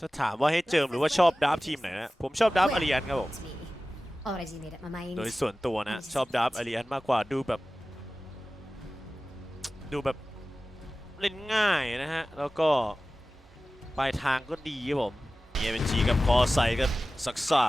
ถ้าถามว่าให้เจิมหรือว่าชอบดับทีมไหนนะ ผมชอบดับอาริยันครับผม Me. Already made up my mind. โดยส่วนตัวนะ ชอบดับอาริยันมากกว่าดูแบบ ดูแบบเล่นง่ายนะฮะ แล้วก็ปลายทางก็ดีครับผมเอเนจีกับคอใส่กับซักซ่า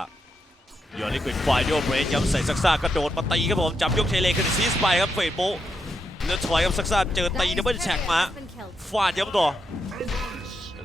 ย้อนลิควิดไฟโยเบรนย้ำใส่ซักซ่ากระโดดมาตีครับผมจับยกเทเลขึ้นซีสไปครับเฟดโบะแล้วถอยกับซักซ่าเจอ That ตี is ดับเบิล the แช็ก player มา has been killed. ฟาดย้ำต่อ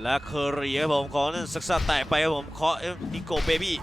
และเคอรี่ครับผมของนั่นซักซ่าแตกไปครับผมเคาะเอ้ยนิโกเบบี้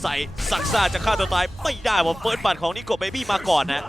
ใส่ซักซ่าจะฆ่าตัวตายไม่ได้ผมเฟิร์สบัตรของนิโกเบบี้มาก่อนนะ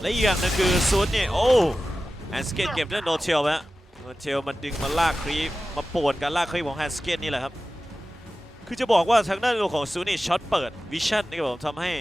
และอีกอย่างนึงคือซูดเนี่ยโอ้แฮนสเกตเก็บด้วยโนเทลฮะโนเทลมันดึงมาลากครีปมาป่วนการลากครีปของแฮนสเกตนี่แหละครับคือจะบอกว่าทางด้านตัวของซูดนี่ช็อตเปิดวิชั่นนี่ครับผมทำให้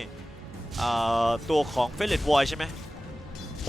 ตัวของเฟลเลตวอยใช่ไหม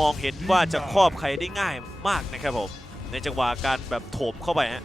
มองเห็นว่าจะครอบใครได้ง่ายมากนะครับผม ในจังหวะการแบบโถมเข้าไปฮะ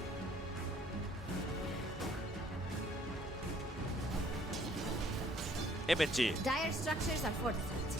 MNG Dire structures are fortified.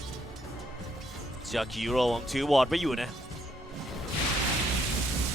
จากฮีโร่ผมถือวอร์ดไว้อยู่นะ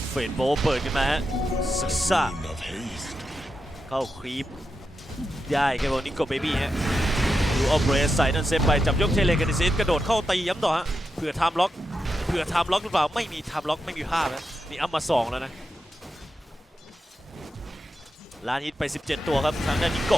เฟดโบว์เปิดขึ้นมาฮะซึกซ่า Of haste. เข้าครีปได้ครับผมนิโกเบบี้ฮะดูออเบรสใส่นั่นเซฟไปจับยกเทเลกันดิซิสกระโดดเข้าตีย้ำต่อฮะเผื่อไทม์ล็อกเผื่อไทม์ล็อกหรือเปล่าไม่มีไทม์ล็อกไม่มีภาพนะ นี่อัพมาสองแล้วนะล้านฮิตไป 17 ตัวครับทางด้านนิโก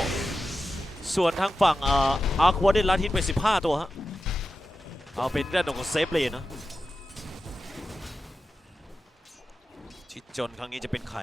ส่วนทางฝั่งอาร์ควอได้ล้านฮิตไป 15 ตัวฮะเอาเป็นด้านของเซฟเลนนะที่จนครั้งนี้จะเป็นใคร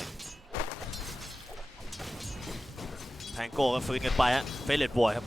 แทงโก้ก็ฟื้นกันไปฮะเฟเลตบอยครับ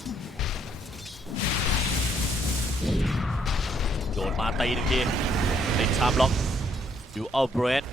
โดนมาตีหนึ่งทีติดชามล็อกดูเอาเบรด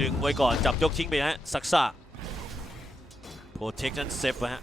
ดึงไว้ก่อนจับยกทิ้งไปฮะซักซ่าโปรเทคนั้นเซฟไว้ฮะ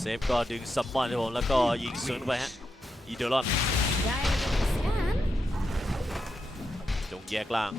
เซฟก็ดึงซัมมอนครับผมแล้วก็ยิงสวนไปฮะอีเดอรอนจงแยกล่าง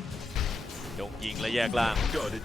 จงยิงและแยกล่าง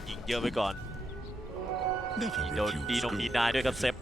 ยิงเยอะไปก่อนโดนดีนงดีนายด้วยครับเซฟ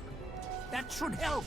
That should help.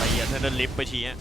ตีอะท่านนั้นลิฟไปทีฮะ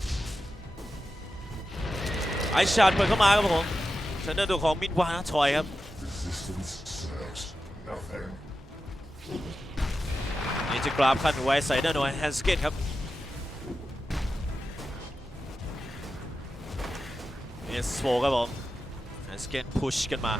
ไอชาร์ดเปิดเข้ามาครับผมท่านนั้นตัวของมิดวานะชอยครับนี่จะกราบขั้นไว้ใส่ด้านโนแฮนสเกตครับเอสโฟครับผมแฮนสเกตพุชกันมา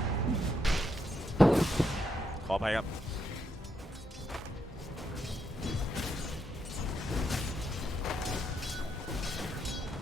ขออภัยครับ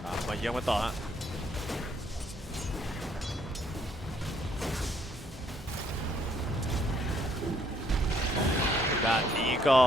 มมาเยี่ยมมาต่อฮะ ก็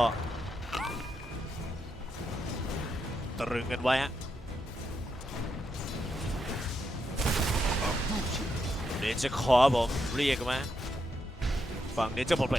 ตรึงกันไว้ฮะเดนจะขอผมเรียกมาฝั่งเดนจะหมไป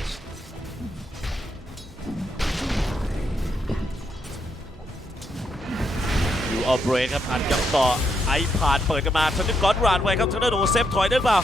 อยู่ออฟเบรครับอัดยับต่อไอผ่านเปิดกันมาทางด้านกอดรานไว้ครับทางด้านโอเซฟถอยได้หรือเปล่า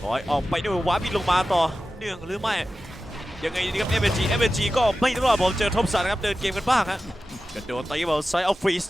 ถอยออกไปด้วยวาร์ปบินลงมาต่อเนื่องหรือไม่ ยังไงดีครับ MNG MNG ก็ไม่รอดผมเจอทอมสันครับเดินเกมกันบ้างฮะกระโดดตีบอลไซด์ออฟฟรีส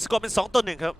สกอร์เป็น2ต่อ1ครับ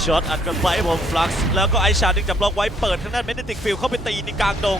ช็อตอัดกันไปครับผมฟลักซ์แล้วก็ไอชาดึงจับบล็อกไว้เปิดทางด้านเมนติกฟิลเข้าไปตีในกลางดง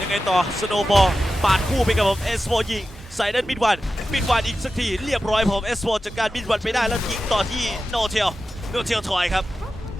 ยังไงต่อสโนบอลปาดคู่ไปกับผมเอสโฟยิงใส่ด้านมิดวันมิดวันอีกสักทีเรียบร้อยผมเอสโฟจัดการมิดวันไปได้แล้วยิงต่อที่โนเทลโนเทลถอยครับ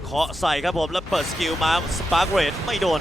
เคาะใส่ครับผมแล้วเปิดสกิลมาสปาร์กเรดไม่โดน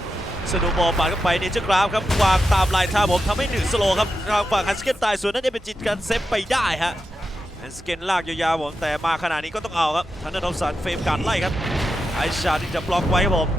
สโนว์บอลปาดเข้าไปเนเจอร์กราฟครับวางตามลายท่าผมทำให้หนึ่งสโลครับทางฝั่งฮันสเกนตายส่วนนั้นเอเป็นจิตการเซฟไปได้ฮะฮันสเกนลากยาวๆผมแต่มาขนาดนี้ก็ต้องเอาครับทางด้านทอมสันเฟรมการไล่ครับไอชาที่จะบล็อกไว้ครับผม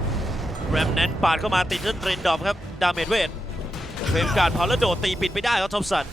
แรมแนนปาดเข้ามาติดเล่นเรนดอมครับดาเมจเวทเฟรมการเผาแล้วโดดตีปิดไม่ได้ครับทอมสัน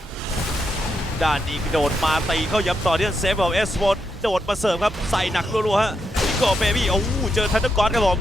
ด้านนี้โดดมาตีเข้าย้ำต่อที่เซฟของเอสโวโดดมาเสริมครับใส่หนักรัวๆฮะนิโกเบบี้โอ้โหเจอทันเดอร์กอนครับผม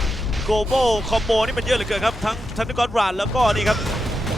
โกโบคอมโบนี่มันเยอะเหลือเกินครับ ทั้งทันนิกอนรานแล้วก็นี่ครับ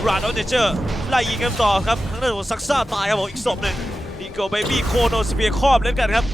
รานออเนเจอร์ไล่ยิงกันต่อครับทั้งด้านของซักซ่าตายครับผมอีกศพหนึ่งนิโกเบบี้โคโนสเปียร์ครอบเล่นกันครับ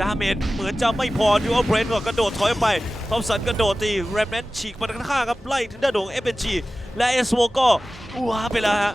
ดาเมจเหมือนจะไม่พอดูว่าเบรนก็กระโดดถอยออกไปทอมสันกระโดดตีแรมเนนฉีกมาข้างๆครับไล่ทางด้านของเอฟเอ็นจีและเอสโวก็ว้าไปแล้วฮะ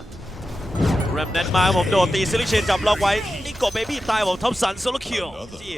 แรมเนนมาครับผมโดดตีซิลิเชนจับล็อกไว้นิโกเบบี้ตายผมทอมสันโซโลคิวที่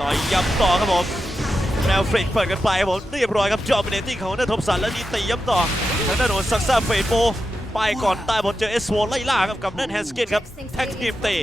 ต่อยย้ำต่อครับผม แมวฟริกเปิดกันไปผมเรียบร้อยครับจอมิเนติ้งของนัททอมสันและนี่ตีย้ำต่อทางด้านของซักซ่าเฟดโบไปก่อนใต้บอลเจอเอสโวไล่ล่าครับกับนั่นแฮนสเกนครับแท็กทีมเตะ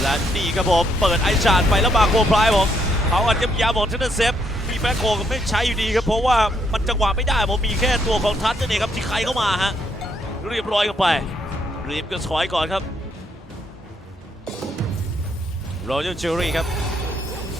และนี่ครับผมเปิดไอชาดไปแล้วมาโคพลายผมเขาอัดกับยาบอกทางด้านเซฟมีแบ็คโคก็ไม่ใช้อยู่ดีครับเพราะว่ามันจังหวะไม่ได้ผมมีแค่ตัวของทัศน์นั่นเองครับที่ใครเข้ามาฮะเรียบร้อยกันไปรีบก็ถอยก่อนครับรอยัลเจอรี่ครับ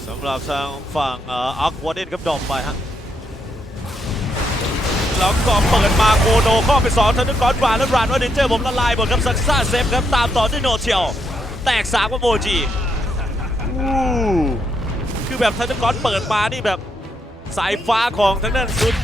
สำหรับทางฝั่งเอ่ออาร์ควอเดนครับดอมไปฮะแล้วก็เปิดมาโคโนเข้าไปสองทางด้านกอนบรานแล้วบรานว่าเดนเจอร์ผมละลายหมดครับซักซ่าเซฟครับตามต่อด้วยโนเชียวแตกสามกับโมจิอู้คือแบบทางด้านกอนเปิดมานี่แบบสายฟ้าของทางด้านซุด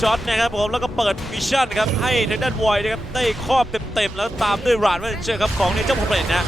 ช็อตนะครับผมแล้วก็เปิดวิชั่นครับให้ทางด้านวอยนะครับได้ครอบเต็มๆแล้วตามด้วยรานว่าเดนเจอร์ครับของเนเจอร์พอมเรนนะ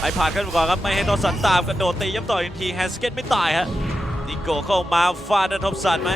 ไอผ่านขึ้นก่อนครับไม่ให้ทอมสันตามกระโดดตีย้ำต่ออีกทีแฮสเก็ตไม่ตายฮะนิโก้เข้ามาฟาดทอมสันไหม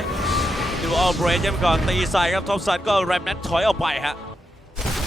ดูออลเบรนย้ำก่อนตีใส่ครับทอมสันก็แรมนั้นถอยออกไปฮะ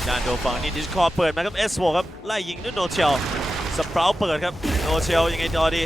ด้านโดฝั่งนี้ดิสคอร์เปิดมาครับเอสโวครับไล่ยิงด้วยโนเชลสเปราเปิดครับโนเชลยังไงต่อดี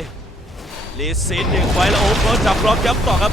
ลีซินดึงไว้แล้วโอ้โหจับล็อกย้ำต่อครับ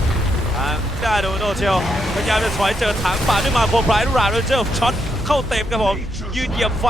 ทางด้านโนเชลพยายามจะถอยเจอถังป่าด้วยมาโครไพรส์ราโรเจอร์ช็อตเข้าเต็มครับผมยืนเหยียบไฟ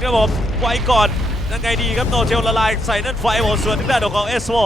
ครับผมไว้ก่อน ยังไงดีครับโนเชลละลายใส่นั่นไฟโหส่วนทางด้านของเอสโว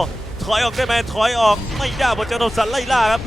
ถอยออกได้ไหมถอยออกไม่ได้บนเจ้าโนสันไล่ล่าครับ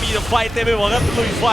มีแต่ไฟเต็มไปหมดครับลุยไฟ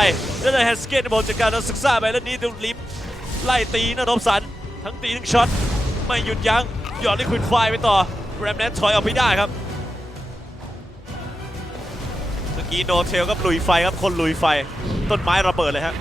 แล้วได้แฮสเกตบอลจากการนักศึกษาไปแล้วนี่ดูลิฟไล่ตีนะทอมสันทั้งตีทั้งช็อตไม่หยุดยั้งหยอดลิควิดไฟไปต่อแรมแนทถอยออกไม่ได้ครับเมื่อกี้โนเทลครับลุยไฟครับคนลุยไฟต้นไม้ระเบิดเลยฮะ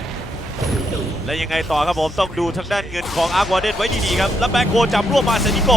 และยังไงต่อครับผมต้องดูทางด้านเงินของอาร์ควาเดนไว้ดีๆครับ แล้วแบ็คโคจับรวบมาเซนิโก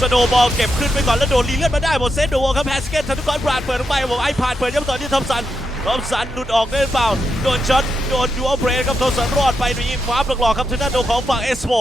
สโนบอลเก็บขึ้นไปก่อนแล้วโดนรีเลือดมาได้หมดเซตโดวครับแฮสเกตทันทุกคนบราดเปิดไปผมไอผ่านเปิดย้ำต่อที่ทอมสันทอมสันหลุดออกได้หรือเปล่า โดนช็อตโดนดูอัลเบรนครับทอมสันรอดไปมีฟ้าปลอกๆครับทางด้านโดของฝั่งเอสโฟ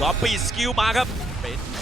ก็ปีดสกิลมาครับ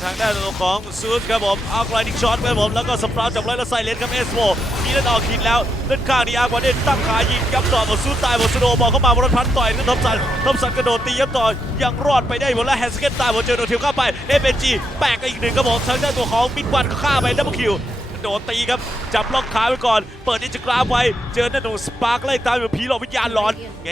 ทางด้านของซูสครับผมอาร์คไลนิ่งช็อตครับผมแล้วก็สปราวจับไล่แล้วใส่เลนครับเอสโฟมีนั่นออกคิดแล้วด้านข้างนี้อาร์ควาเดนตั้งขายิงย้ำต่อหมดซูสตายหมดสโนบอลเข้ามาวรพันต่อยกับทอมสันทอมสันกระโดดตีย้ำต่อยังรอดไปได้หมดแล้วแฮนสเกตตายหมดเจอโดนทิวเข้าไปเอเบจีแปกอีกหนึ่งครับผมทางด้านตัวของมิดวันก็ฆ่าไปดับเบิลคิวโดนตีครับจับล็อกขาไว้ก่อน เปิดนิจกราฟไว้ เจอหน้าหนูสปาร์กไล่ตามอยู่ผีหลอกวิญญาณหลอน ไง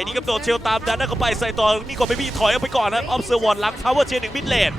นี่ครับโดนเชลตามดันหน้าเข้าไปใส่ต่อนี่ก็ไม่มีถอยออกไปก่อนนะออฟเซอร์วอนหลังทาวเวอร์เชนหนึ่งมิดเลน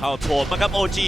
เข้าโถมมาครับ OG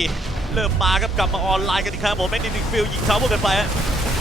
เริ่มมาครับกลับมาออนไลน์กันอีกครั้งผมแม่นิงฟิลยิงเท้าพวกกันไปฮะ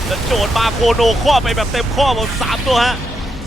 แล้วโดดมาโคโนข้อไปแบบเต็มข้อผมสามตัวฮะ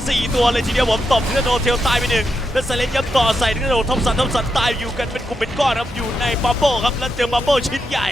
สี่ตัวเลยทีเดียวผมตบทีละโนเทลตายไปหนึ่งแล้วไซเลนย้ำต่อใส่ทีละโนทอมสันทอมสันตายอยู่กันเป็นกลุ่มเป็นก้อนครับอยู่ในบับเบิลครับแล้วเจอบับเบิลชิ้นใหญ่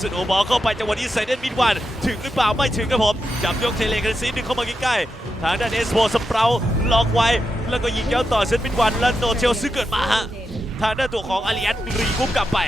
สโนบอลเข้าไปจังหวะนี้ไซเดนมิดวัน ถึงหรือเปล่าไม่ถึงครับผม จับยกเทเลกันซีดึงเข้ามาใกล้ๆทางด้านเอสโบสเปราล็อกไว้ แล้วก็ยิงย้ำต่อเซนมิดวันแล้วโนเทลซื้อเกิดมาฮะ ทางด้านตัวของอาริอัสรีกุ๊บกลับไป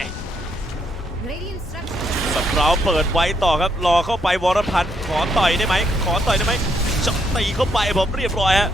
Radiant structures สำเราเปิดไว้ต่อครับรอเข้าไปวรพันธ์ขอต่อยได้ไหมขอต่อยได้ไหมจับตีเข้าไปผมเรียบร้อยฮะ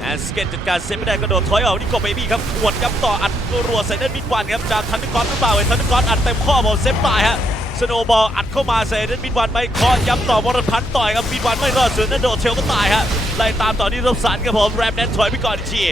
แอนสเกตจัดการเซฟไม่ได้กระโดดถอยออกนี่ก็เบบี้ครับหวดยับต่ออัดรัวใส่เดนมิดวันครับจากทันนิกอนหรือเปล่าเอ้ยทันนิกอนอัดเต็มข้อผมเซฟตายฮะสโนบอลอัดเข้ามาใส่เดนมิดวันไปเคอย้ำต่อวรพันธ์ต่อยครับมิดวันไม่รอดส่วนนั้นโดดเชลก็ตายฮะไล่ตามต่อที่รบสันครับผมแรมแนนถอยไปก่อนอีกที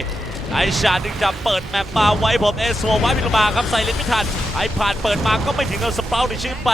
ไอชาดึงจับเปิดแมปมาไว้ผมเอสโวไว้พิลมาครับใส่เลนไม่ทันไอผ่านเปิดมาก็ไม่ถึงกับสเปราในชื่อไป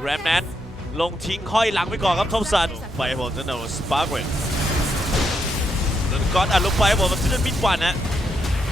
แรมแนนลงทิ้งค่อยหลังไปก่อนครับทอมสันไปผมจะนสปาร์กเวนแล้วก็อัดลงไปผมที่นั่นมิดวันนะ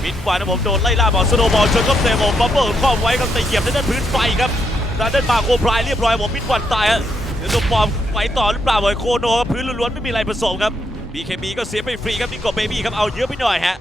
มิดวันนะผมโดนไล่ล่าบอลสโนบอลชนก็เตะผมบับเบิ้ลครอบไว้ครับแต่เหยียบด้านพื้นไฟครับด้านด้านมาโคพลายเรียบร้อยผมมิดวันตายฮะเดี๋ยวตัวปอมไหวต่อหรือเปล่าบอยโคโนพื้นล้วนๆไม่มีอะไรผสมครับ BKB ก็เสียไปฟรีครับนี่ก็เบบี้ครับเอาเยอะไปหน่อยฮะ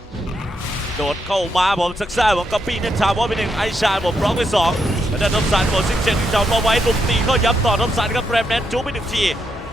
โดดเข้ามาผมซักซ่าผมก็ปีเนนชาวอลไปหนึ่งไอชาผมบล็อกไปสองแล้วด้านทอมสันผมซิงเชนที่จับมาไว้ลุมตีเข้าย้ำต่อทอมสันครับแรมแนนจูไปหนึ่งที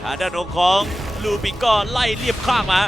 ทางด้านของลูบิกก็ไล่เรียบข้างมา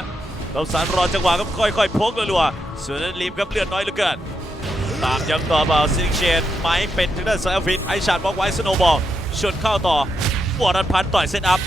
ทอมสันรอจังหวะครับค่อยๆพกรัวๆส่วนนั้นลีมครับเลือดน้อยเหลือเกินตามย้ำต่อเบาซิงเชนไม้เป็นทางด้านไซอฟิตไอชาบล็อกไว้สโนบอลชนเข้าต่อวอรันพันต่อยเซตอัพ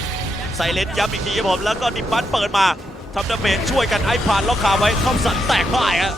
ไซเลนย้ำอีกทีครับผมแล้วก็ดิปันเปิดมาทำดาเมจช่วยกันไอพานล็อกขาไว้ทอมสันแตกพ่ายฮะ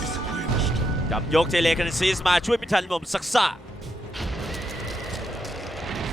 จับยกเจเลคันซีสมาช่วยพิทันผมซักซ่า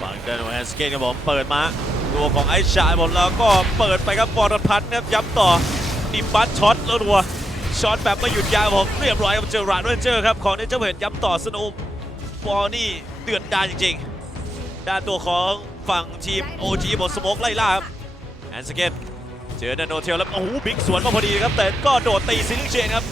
ฝั่งเดนโอแฮนสเกตครับผมเปิดมาตัวของไอชาหมดแล้วก็เปิดไปครับบอลพัทนะครับย้ำต่อนิมบัตช็อตแล้วรัวช็อตแบบไม่หยุดยาวผมเรียบร้อยครับเจอรานเรนเจอร์ครับของเนเจอร์เห็นย้ำต่อสโนมบอลนี่เดือดดานจริงๆ ด้านตัวของฝั่งทีม OG บทสโมกไล่ล่าครับแอนสเกตเจอนาโนเทลแล้วโอ้โหบิ๊กสวนมาพอดีครับแต่ก็โดดตีซิลิงเชนครับ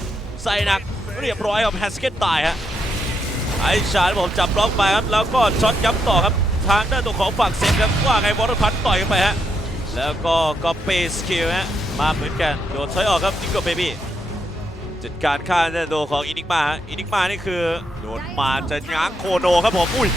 ใส่หนัก เรียบร้อยครับแฮสเกตตายฮะไอชาร์ผมจับบล็อกไปครับแล้วก็ช็อตย้ำต่อครับทางด้านตัวของฝั่งเซนครับว่าไงวอลพันต่อยกันไปฮะแล้วก็ก็เปสคิลฮะมาเหมือนกันโดดถอยออกครับนิโกเบบี้จัดการฆ่าด้านตัวของอินิกมาฮะอินิกมานี่คือโดนมาจะง้างโคโนครับผมอุ้ย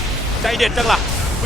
ใจเด็ดจังล่ะ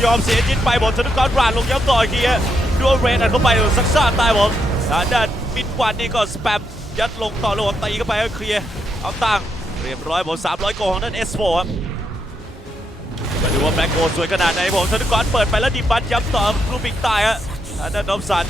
ยอมเสียจิตไปผมชนุกรรานลงย้ำต่ออีกทีฮะดูเรนอัดเข้าไปซักซ่าตายผมทางด้านมิดกวันนี่ก็สแปมยัดลงต่อลงตีเข้าไปก็เคลียร์ เอาตังเรียบร้อยผม300โกของนั่น S4 ครับมาดูว่าแบล็กโกสวยขนาดไหนผมธนกรเปิดไปแล้วดิบันย้ำต่อลูบิกตายฮะทางด้นนอมสัน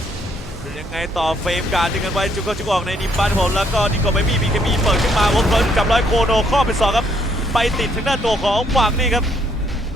ยังไงต่อเฟรมการดึงกันไว้จุกก็จุกออกในดิบันผมแล้วก็นี่ก็ไม่มีบีเคบีเปิดขึ้นมาผมเปิดจับร้อยโคโนข้อเป็นสองครับ ไปติดทางด้านตัวของฝั่งนี่ครับ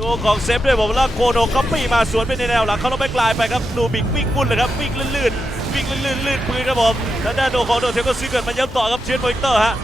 ตัวของเซฟด้วยผมแล้วโคโนก็ปีมาสวนไปในแนวหลังเขาต้องไปกลายไปครับลูบิกวิ่งวุ่นเลยครับวิ่งลื่นๆวิ่งลื่นๆลื่นปืนครับผมทางด้านตัวของโดเทลก็ซื้อเกิดมาย้ำต่อครับเชียร์โปรเจคเตอร์ฮะ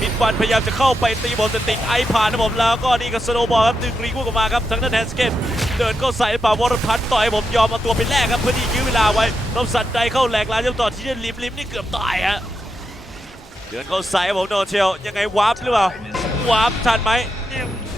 มิดวันพยายามจะเข้าไปตีบอลแต่ติดไอผ่านนะผมแล้วก็นี่ก็สโนบอลครับดึงรีกู้กลับมาครับทั้งนั้นแฮนสเกตเดินเข้าใส่หรือเปล่าวรพัฒน์ต่อยผมยอมเอาตัวไปแลกครับเพื่อที่ยื้อเวลาไว้ต้องสันใดเข้าแหลกลานย้ำต่อที่จะลิมลิมนี่เกือบตายฮะเดินเข้าใส่ผมโดนเชลยังไงวาร์ปหรือเปล่าวาร์ปทันไหม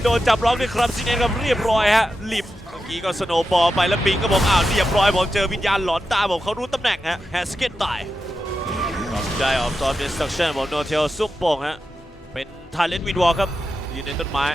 โดนจับล็อกด้วยครับซีเนนครับเรียบร้อยฮะลิมเมื่อกี้ก็สโนบอลไปแล้วบิงก็ผมอ้าวเรียบร้อยผมเจอวิญญาณหลอนตาผมเขารู้ตำแหน่งฮะแฮสเกตตาย ได้ออกตอนเดสตักชั่นผมโนเทลซุปโป่งฮะ เป็นทาเลนต์วินวอลครับยืนในต้นไม้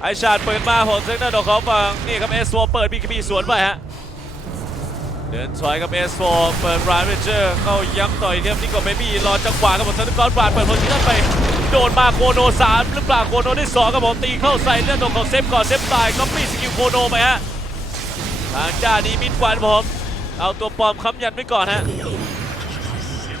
ไอชาดเปิดมาผมเซนเตอร์ดอกขอฟังนี่ครับเอสโฟเปิดบีคบีสวนไปฮะ เดินถอยกับเอสโฟเปิดรานเวเจอร์เข้าย้ำต่อยครับนี่ก็เบบี้รอจังหวะครับผมเซนเตอร์กอนบาดเปิดโพซิชั่นไปโดนมาโคโนสามหรือเปล่าโคโนได้สองครับผมตีเข้าใส่เลือดตรงของเซฟก่อนเซฟตายก็ปีสกิลโคโนไปฮะทางด้านี้มิดกวันผมเอาตัวปลอมค้ำยันไว้ก่อนฮะ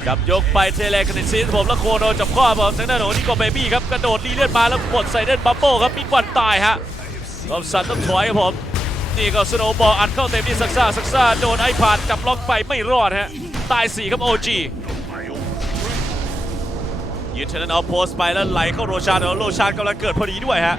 จับยกไปเทเลคนิซิสผมแล้วโคโนจับข้อผมทางด้านโหนี่ก็เบบี้ครับกระโดดดีเลือดมาแล้วกดใส่เล่นบัมโบครับมิดวันตายฮะรอบสันต้องถอยครับผมนี่ก็สโนว์บอลอัดเข้าเต็มที่ซักซ่าซักซ่าโดนไอผ่านจับล็อกไปไม่รอดฮะตายสี่ครับโอจียืนเทนนันเอาโพสไปแล้วไหลเข้าโรชานแล้วโรชานกำลังเกิดพอดีด้วยฮะ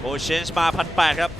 โอเชนส์มาพันแปดครับ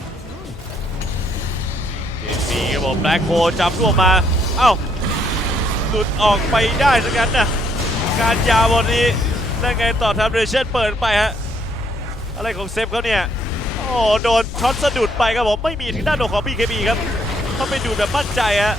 เกมบีครับผมแบล็คโฮจับรวบมาเอ้า หลุดออกไปได้สักงั้นนะการยาวบนนี้ได้ไงต่อทำเรเชนเปิดไปฮะอะไรของเซฟเขาเนี่ยโอ้โดนช็อตสะดุดไปครับผมไม่มีถึงด้านโดของ BKB ครับเขาไปดูแบบมั่นใจฮะ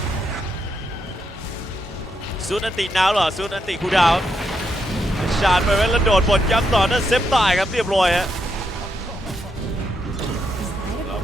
ซูนอันตินาวเหรอซูนอันติคูดาวชาร์จไปไว้แล้วโดดบดย้ำต่อนั่นเซฟตายครับเรียบร้อยฮะ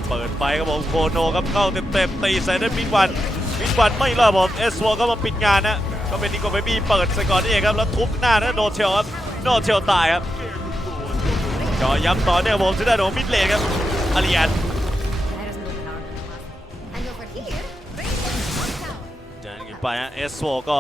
เปิดไปครับผมโคโนครับเข้าเต็มๆตีใส่ด้านมิดวัน มิดวันไม่รอดผมเอสวอก็มาปิดงานนะก็เป็นนิโกเบบี้เปิดใส่ก่อนนี่เองครับแล้วทุบหน้านะโดนเชลครับโดนเชลตายครับจอย้ำต่อเนี่ยผมจะได้โดนมิดเลนครับอาริยันจอกันไปฮะเอสวก็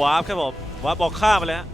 วาร์ปครับผมวาร์ปบอกข้ามไปเลยฮะ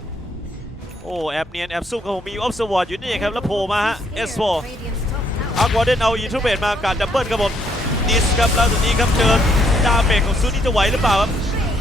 โอ้แอบเนียนแอบซุ่มครับผมมีออฟสวอร์ดอยู่นี่ครับแล้วโผล่มาฮะเอสว Radiant's top tower. อาร์ควอเดนเอาอีทูเบตมาการดับเบิลครับผมดิสครับแล้วสุดนี้ครับเจอ ดาเมจของซูนี่จะไหวหรือเปล่าครับ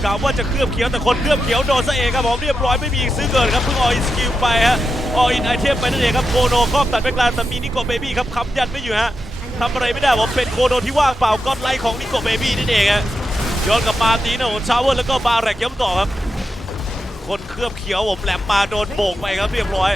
กล่าวว่าจะเคลือบเขียวแต่คนเคลือบเขียวโดนซะเองครับผมเรียบร้อยไม่มีซื้อเกินครับเพิ่งออินสกิลไปฮะออินไอเทมไปนั่นเองครับโคโนครอบตัดไปกลางแต่มีนิโกเบบี้ครับค้ำยันไม่อยู่ฮะทำอะไรไม่ได้ผมเป็นโคโนที่ว่างเปล่าก้อนไลของนิโกเบบี้นั่นเองฮะย้อนกลับมาตีนะผมชาวเวอร์แล้วก็บาแรกย้ำต่อครับ คนเคลือบเขียวผมแหลมมาโดนโบกไปครับเรียบร้อย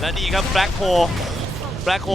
และนี่ครับแบล็คโคแบล็คโค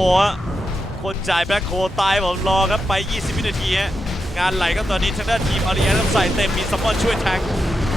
คนจ่ายแบล็คโคตายผมรอครับไป 20 วินาทีฮะ งานไหลครับตอนนี้ทางด้านทีมอารีแอนใส่เต็มมีซัมมอนช่วยแทง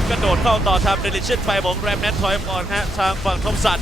กระโดดเข้าต่อทำเดลิเชนไปผมแรมแนทถอยก่อนฮะทางฝั่งทอมสัน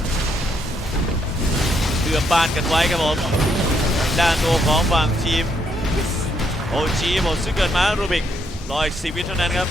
เกือบบานกันไว้ครับผมด้านตัวของฝั่งทีมโอจีผมซึ่งเกิดมารูบิกรออีก10วิเท่านั้นครับ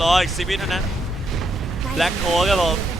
รออีก10วิเท่านั้นแบล็คโคครับผม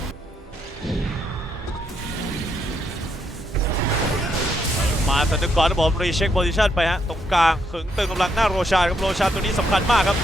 มาสันตกรนะผมรีเช็คโพซิชันไปฮะตรงกลางขึงตึงกำลังหน้าโรชาครับโรชาตัวนี้สำคัญมากครับ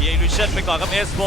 ยิงลูเชนไปก่อนครับเอสโบ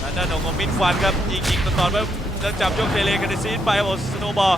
ทางด้านของมิดฟันครับยิงยิงตอนไว้แล้วจับยกเทเลกันในซีนไปครับผมสโนบอล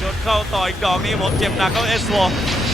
ชนเข้าต่ออีกดอกนี้ผมเจ็บหนักครับเอสโบ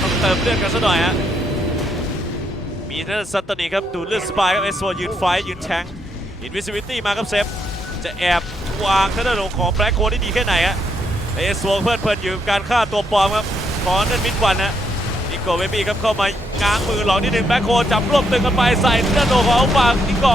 ต้องเติมเลือดกันซะหน่อยฮะมีท่านซัตตานีครับดูเลือดสปายครับเอสโบยืนไฟยืนแทงอินวิสิวิตี้มาครับเซฟจะแอบวางท่านด้านของแบล็คโคได้ดีแค่ไหนฮะเอสโวเพื่อนเพลินอยู่การฆ่าตัวปลอมครับ ของนั่นมิดวันฮะนิโกเบบี้ครับเข้ามาง้างมือหลอกนิดหนึ่งแบ็คโฮจับรวบตึงกันไปใส่ด้านโดของฝั่งนิโก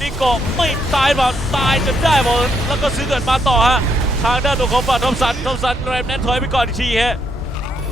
นิโกไม่ตายแบบตายจนได้บอลแล้วก็ซื้อเกิดมาต่อฮะทางด้านโดของฝั่งทอมสันทอมสันแรมแนนถอยไปก่อนอีกทีฮะ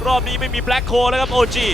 รอบนี้ไม่มีแบล็คโฮแล้วครับโอจี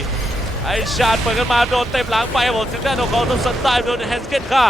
ไอชาดเปิดกันมาโดนเต็มหลังไปครับผมทางด้านโดของทอมสันตายโดนแฮนสเกนฆ่า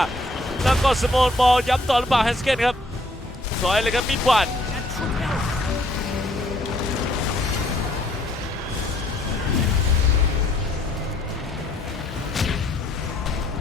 แล้วก็สโมนบอลย้ำต่อหรือเปล่าแฮนสเกนครับถอยเลยครับมิดวัน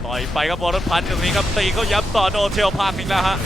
ต่อยไปครับบอลรถพันตรงนี้ครับตีเขาย้ำต่อโดนเทลพาร์คอีกแล้วฮะ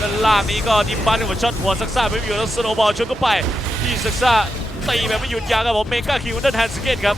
ด้านล่างนี้ก็ดิมบันกับช็อตหัวซักซ่าไม่อยู่แล้วสโนว์บอลชนเข้าไปที่ซักซ่าตีแบบไม่หยุดยั้งครับผมเมกาคิวด้านแฮนสเกตครับ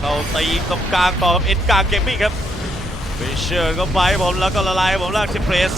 เราตีตรงกลางต่อกับเอ็นกลางเกมมิ่งครับเฟเชอร์ก็ไปผมแล้วก็ละลายผมลากที่เพรส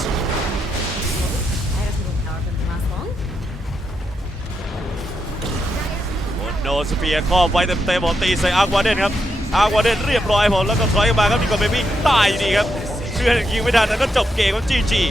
โนสเปียร์ครอบไว้เต็มๆผมตีใส่อาร์ควาเดนครับอาร์ควาเดนเรียบร้อยผมแล้วก็ถอยออกมาครับนี่ก็เบบี้ตายอยู่ดีครับเชื่อยิงไม่ทันแล้วก็จบเกมของจีจี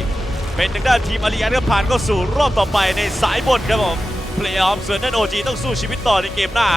เป็นทางด้านทีมอาริยันก็ผ่านเข้าสู่รอบต่อไปในสายบนครับผมเพลย์ออฟส่วนนั่นโอจีต้องสู้ชีวิตต่อในเกมหน้า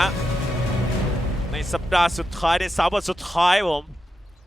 ในสัปดาห์สุดท้ายในสามวันสุดท้ายผม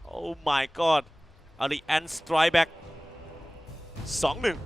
โอ้ my god อาริอันสไตรแบ็กสองหนึ่ง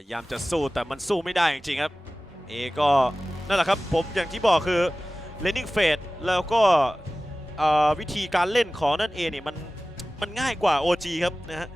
ยายามจะสู้แต่มันสู้ไม่ได้จริงๆครับเอก็นั่นแหละครับผมอย่างที่บอกคือ learning phase แล้วก็วิธีการเล่นของนั่นเอเนี่ยมันมันง่ายกว่า OG ครับนะฮะ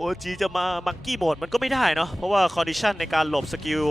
OG จะมามังกี้โหมดมันก็ไม่ได้เนาะเพราะว่าคอนดิชันในการหลบสกิล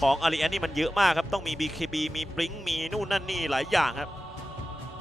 ของอาริแอนนี่มันเยอะมากครับ ต้องมี BKB มีบลิงมีนู่นนั่นนี่หลายอย่างครับ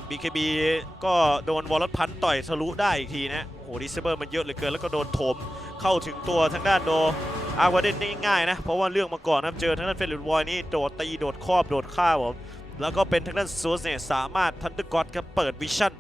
BKB ก็โดนวอลล์พันต่อยทะลุได้อีกทีนะโอ้โหดิสเบอร์มันเยอะเหลือเกินแล้วก็โดนถมเข้าถึงตัวทางด้านโด อาวาเดนนี่ง่ายนะ เพราะว่าเรื่องมาก่อนนะครับ เจอทางด้านเฟลิปวอยนี่โดดตี โดดครอบ โดดฆ่าผมแล้วก็เป็นทางด้านซูสเนี่ยสามารถทันเดอร์กอดครับเปิดวิชั่น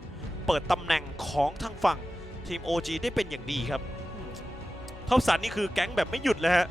เปิดตำแหน่งของทางฝั่งทีม OG ได้เป็นอย่างดีครับท็อปสันนี่คือแก๊งแบบไม่หยุดเลยฮะ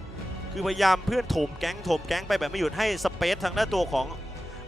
คือพยายามเพื่อนโถมแก๊งโถมแก๊งไปแบบไม่หยุดให้สเปซทางด้านตัวของ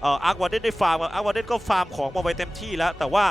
เอ่ออาร์ควาเดนได้ฟาร์มอาร์ควาเดนก็ฟาร์มของมาไว้เต็มที่แล้ว แต่ว่า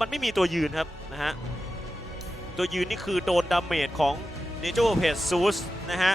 มันไม่มีตัวยืนครับนะฮะตัวยืนนี่คือโดนดาเมจของ นโจเพจซูสนะฮะ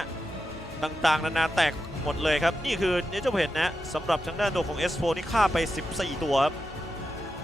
ต่างๆ นานาแตกหมดเลยครับ นี่คือเนโจเพจนะสำหรับทางด้านตัวของ S4 นี่ฆ่าไป 14 ตัวครับ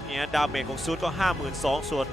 เนี่ยดาเมจของซูสก็ 52,000 ส่วน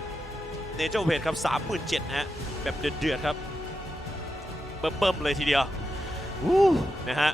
เนโจอร์เพจครับ 37,000นะฮะแบบเดือดๆครับเบิ่มๆเลยทีเดียวนะฮะ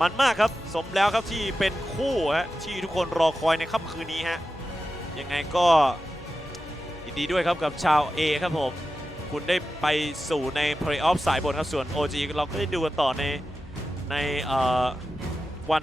มันมากครับสมแล้วครับที่เป็นคู่ฮะที่ทุกคนรอคอยในค่ำคืนนี้ฮะยังไงก็ยินดีด้วยครับกับชาว A ครับผม คุณได้ไปสู่ในเพลย์ออฟสายบนครับส่วน OG เราก็ได้ดูกันต่อในในวัน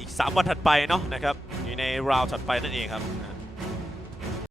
อีก 3 วันถัดไปเนาะนะครับอยู่ในราวถัดไปนั่นเองครับ